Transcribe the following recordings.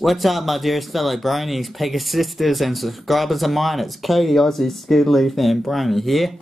What's up, my dearest fellow bronies, Pegasus sisters, and subscribers of mine? It's Kodie Aussie Skidleaf and Brony here.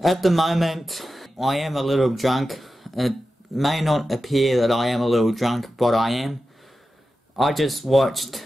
At the moment, I am a little drunk. It may not appear that I am a little drunk, but I am. I just watched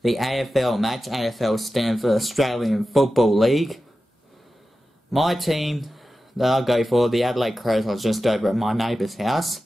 the AFL match. AFL stand for Australian Football League. My team that I go for, the Adelaide Crows, was just over at my neighbour's house.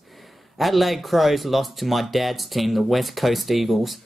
Adelaide Crows lost to my dad's team, the West Coast Eagles,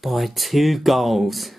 by two goals.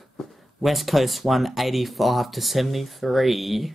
West Coast won 85 to 73.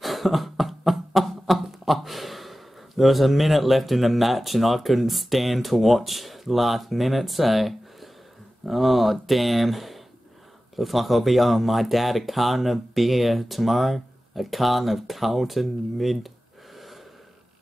there was a minute left in the match and I couldn't stand to watch the last minute, so. Oh, damn. Looks like I'll be owing my dad a carton of beer tomorrow. A carton of Carlton mid.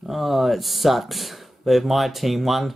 Oh, it sucks. But if my team won,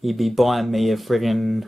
he'd be buying me a friggin'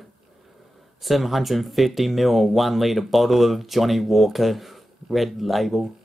750 ml or 1 litre bottle of Johnnie Walker red label.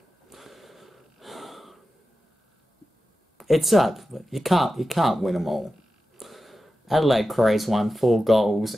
It's up. you can't you can't win them all. Adelaide Crows won four goals,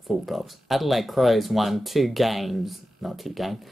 four goals. Adelaide Crows won two games, not two games.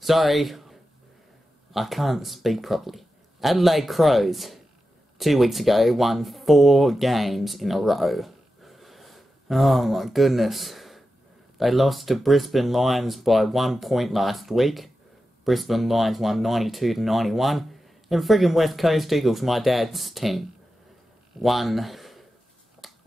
Sorry, I can't speak properly. Adelaide Crows two weeks ago, won four games in a row. Oh my goodness. They lost to Brisbane Lions by one point last week. Brisbane Lions won 92 to 91. And friggin' West Coast Eagles, my dad's team, won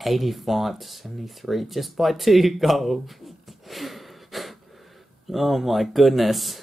85 to 73 just by two goals. oh my goodness.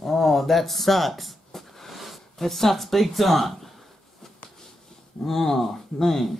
Oh, that sucks. That sucks big time. Oh, man.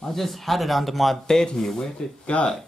I just had it under my bed here. Where did it go?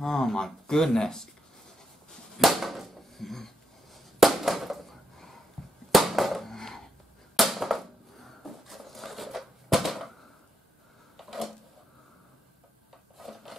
Oh my goodness.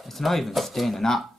It's not even standing up.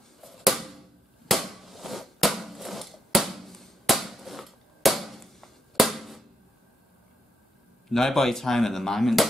Nobody's home at the moment.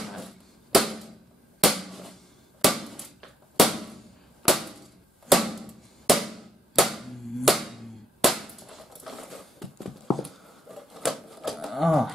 Oh,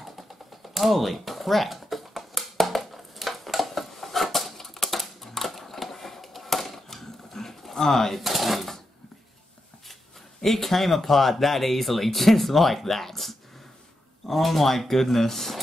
holy crap. Ah, oh, jeez. It came apart that easily, just like that. Oh my goodness.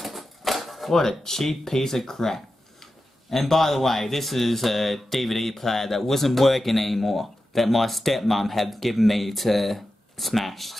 What a cheap piece of crap. And by the way, this is a DVD player that wasn't working anymore, that my stepmom had given me to smash.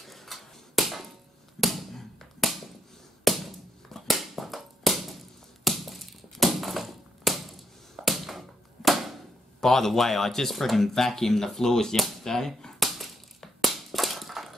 By the way, I just freaking vacuumed the floors yesterday.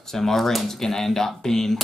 So my room's are gonna end up being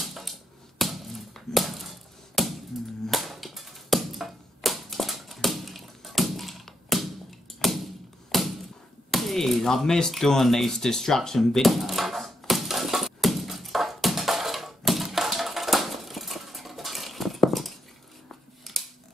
I've missed doing these destruction videos.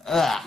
Ugh.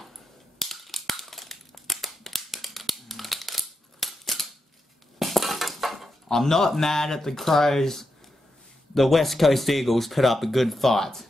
I'm not mad at the Crows. The West Coast Eagles put up a good fight.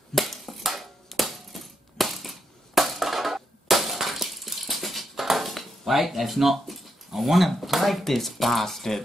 Wait, that's not I want to break this bastard.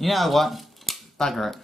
You know what? Bugger it.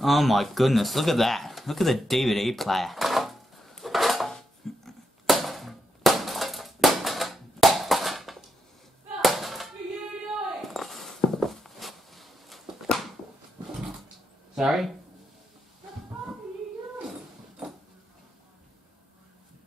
Oh my goodness, look at that. Look at the DVD player. Sorry?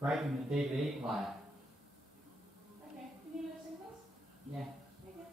Breaking the DVD player. Okay, Can you a signals? Yeah. Okay.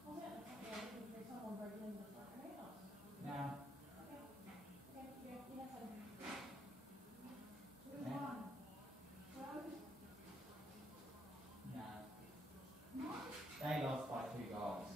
Hold it. Okay, I'm looking for someone breaking into the front of your house. No. Okay, okay, yeah, you have some. Which Yeah. one? Rose? No. They lost by two goals.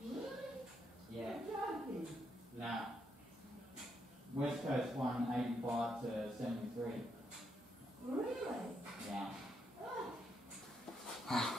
Really? West Coast won 85 to 73. Really? Yeah.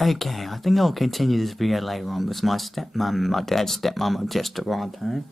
Okay, I think I'll continue this video later on because my stepmom and my dad's stepmom have just arrived home.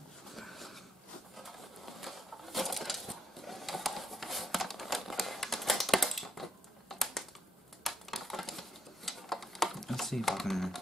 Let's see if I can.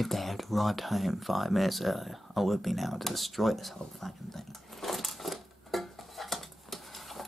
If they had arrived home five minutes earlier, I would have been able to destroy this whole fucking thing.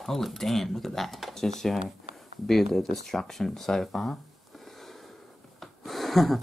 Holy damn, look at that. Just show a bit of the destruction so far.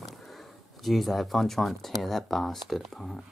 Jeez, I had fun trying to tear that bastard apart.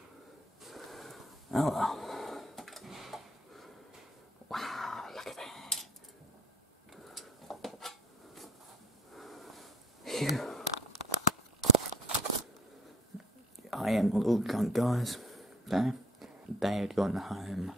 Oh well. Wow, look at that. Phew. I am a little drunk, guys. Okay? They had gone home.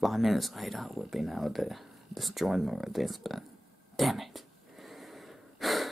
Five minutes later, I would have been able to destroy more of this, but damn it.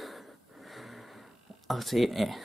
I'll see. Yeah,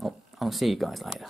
I'll, I'll see you guys later.